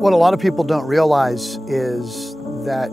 What a lot of people don't realize is that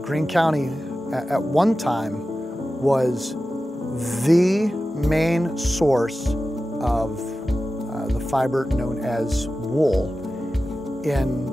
Greene County at one time was the main source of uh, the fiber known as wool in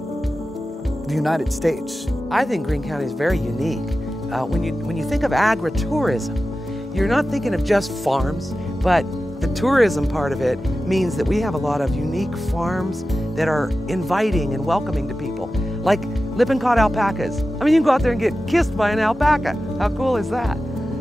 the United States. I think Greene County is very unique. Uh, when, you, when you think of agritourism, you're not thinking of just farms, but the tourism part of it means that we have a lot of unique farms that are inviting and welcoming to people, like Lippincott alpacas. I mean, you can go out there and get kissed by an alpaca. How cool is that?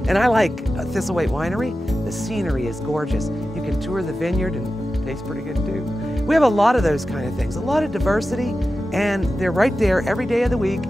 And I like Thistlethwaite Winery. The scenery is gorgeous. You can tour the vineyard and taste pretty good too. We have a lot of those kind of things, a lot of diversity, and they're right there every day of the week,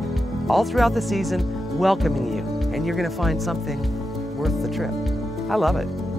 all throughout the season, welcoming you. And you're going to find something worth the trip. I love it.